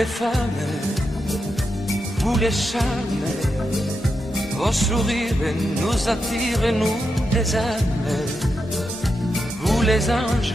les femmes, vous les charmes, vos sourires nous attirent, nous les âmes, vous les anges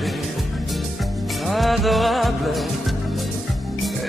adorables,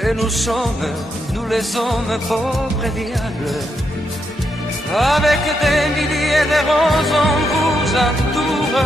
et nous sommes, nous les hommes pauvres diables, avec des milliers de roses on vous entoure,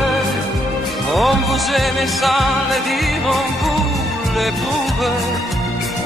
on vous aime sans le dire, on vous l'éprouve.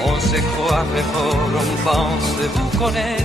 On se croit très fort, on pense vous connaître.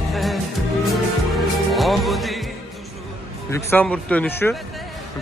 On vous dit toujours. Lüksemburg dönüşü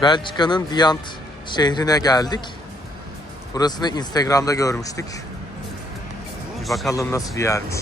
Belçika'nın Diant şehrine geldik. Burasını Instagram'da görmüştük. Bir bakalım nasıl bir yermiş.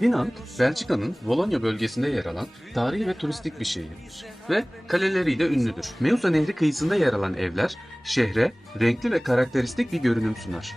Dinant, Belçika'nın Volonya bölgesinde yer alan tarihi ve turistik bir şehirdir. Ve kaleleriyle ünlüdür. Meuse Nehri kıyısında yer alan evler, şehre renkli ve karakteristik bir görünüm sunar.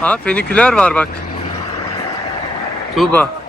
Ha feniküler var bak. Tuğba.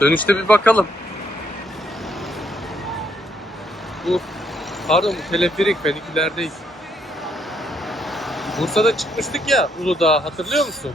Dönüşte bir bakalım. Bu pardon bu teleferik fenikülerdeyiz. Bursa'da çıkmıştık ya Uludağ'a hatırlıyor musun?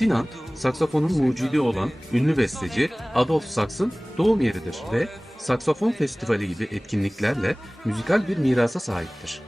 Dinant, saksafonun mucidi olan ünlü besteci Adolf Sax'ın doğum yeridir ve Saksafon Festivali gibi etkinliklerle müzikal bir mirasa sahiptir.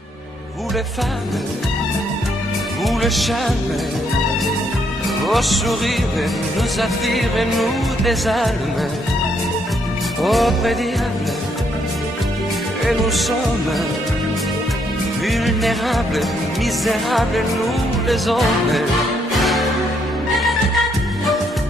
Vous les femmes, vous le charme, vos sourires nous nous désalment.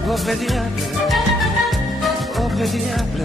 Pauvre diable, nous les hommes. Pauvre diable, pauvre diable,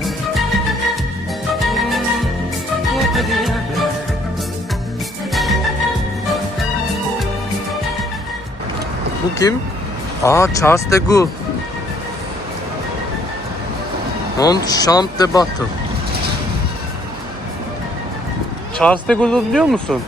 pauvre diable. Bu kim? Aa Charles de Gaulle. On Champ de Battle. Charles de Gaulle'u biliyor musun?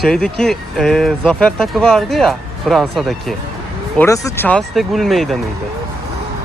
Şeydeki e, zafer takı vardı ya Fransa'daki. Orası Charles de Gaulle meydanıydı.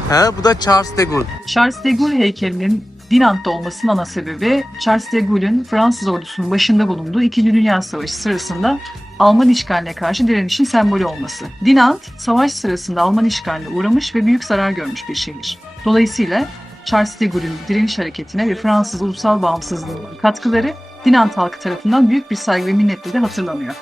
He bu da Charles de Gaulle. Charles de Gaulle heykelinin Dinant'ta olmasının ana sebebi Charles de Gaulle'ün Fransız ordusunun başında bulunduğu İkinci Dünya Savaşı sırasında Alman işgaline karşı direnişin sembolü olması. Dinant, savaş sırasında Alman işgaline uğramış ve büyük zarar görmüş bir şehir. Dolayısıyla Charles de Gaulle'ün direniş hareketine ve Fransız ulusal bağımsızlığına katkıları Dinant halkı tarafından büyük bir saygı ve minnetle de hatırlanıyor.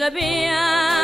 Le bien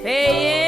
Oublié.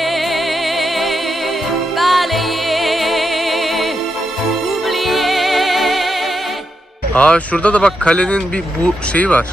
Aa şurada da bak kalenin bir bu şeyi var.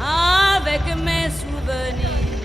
Avec mes souvenirs,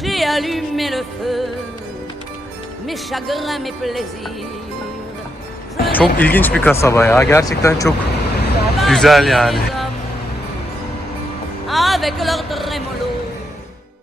j'ai allumé le feu, mes chagrins, mes plaisirs. Je Çok ilginç bir kasaba ya. Gerçekten çok güzel yani. Avec leur trémolo.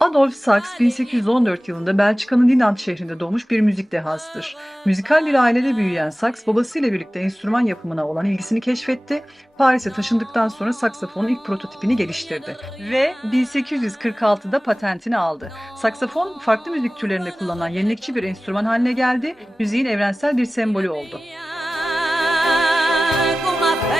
Adolf Sax 1814 yılında Belçika'nın Dinant şehrinde doğmuş bir müzik dehasıdır. Müzikal bir ailede büyüyen Sax babasıyla birlikte enstrüman yapımına olan ilgisini keşfetti. Paris'e taşındıktan sonra saksafonun ilk prototipini geliştirdi ve 1846'da patentini aldı. Saksafon farklı müzik türlerinde kullanılan yenilikçi bir enstrüman haline geldi, müziğin evrensel bir sembolü oldu.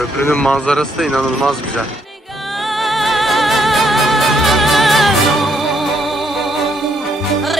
Köprünün manzarası da inanılmaz güzel. Non,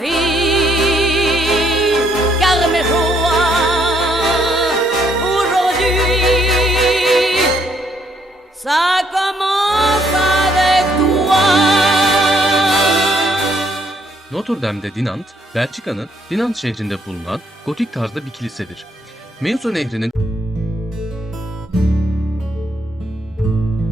rien Notre Dame'de Dinant, Belçika'nın Dinant şehrinde bulunan gotik tarzda bir kilisedir. Meuse Nehri'nin